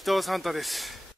伊藤サンタです。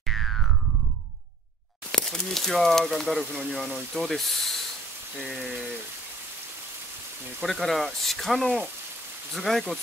こんにちはガンダルフの庭の伊藤です、えーこれから鹿の頭蓋骨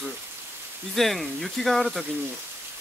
以前雪がある時に、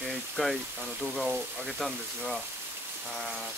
えー一回あの動画を上げたんですがあー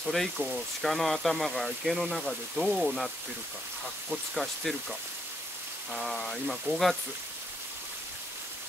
それ以降鹿の頭が池の中でどうなってるか白骨化してるかあー今5月う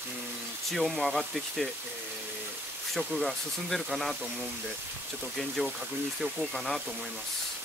ん地温も上がってきて、えー食が進んでるかなと思うんでちょっと現状を確認しておこうかなと思います。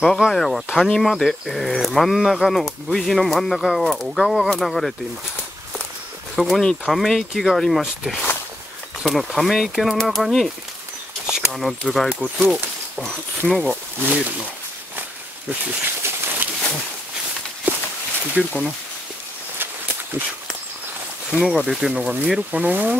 我が家は谷まで、えー真ん中の V 字の真ん中は小川が流れています。そこにため池がありましてそのため池の中に鹿の頭蓋骨をあ角が見えるな。よしよし。いけるかな。よいしょ。角が出てるのが見えるかな？よ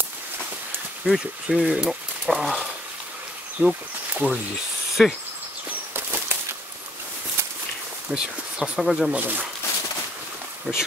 いしょ。せーの。あー。よっこいせ。よいしょ。笹が邪魔だな。よいしょ。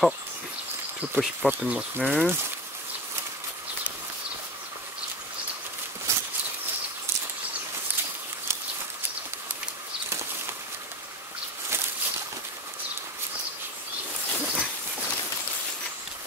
さあ。ちょっと引っ張ってみますね。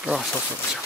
あさすがじゃ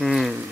うん。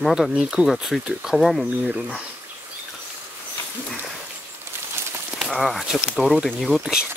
まだ肉がついてる。皮も見えるな。ああちょっと泥で濁ってきちゃっ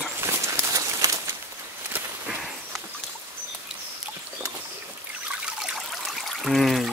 た。うん。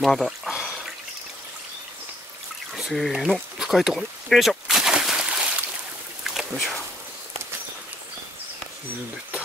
まだ。せーの。深いところに。よいしょ。よいしょ。沈んでった。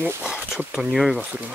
おちょっと匂いがするな。